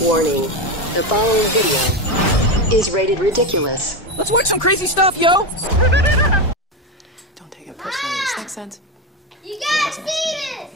Warning. The following video is rated ridiculous. Let's watch some crazy stuff, yo! Don't take it personally. Does that make sense? You gotta see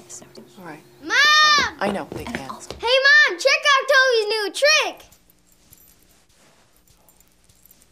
this! All right. Mom! I know they can't. Hey, Mom, check out Toby's new trick!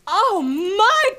Oh my...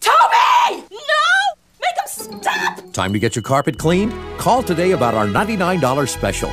Toby! No! Make him stop! Time to get your carpet cleaned? Call today about our $99 special.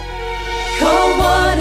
Call 1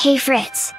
Hey Fritz.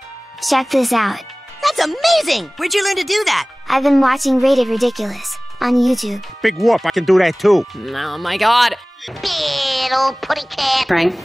Check this out. That's amazing! Where'd you learn to do that? I've been watching Rated Ridiculous on YouTube. Big whoop, I can do that too. Oh my god. Little putty cat. Frank,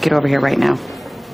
get over here right now.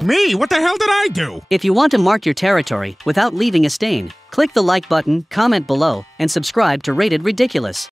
Me? What the hell did I do? If you want to mark your territory without leaving a stain, click the like button, comment below, and subscribe to Rated Ridiculous.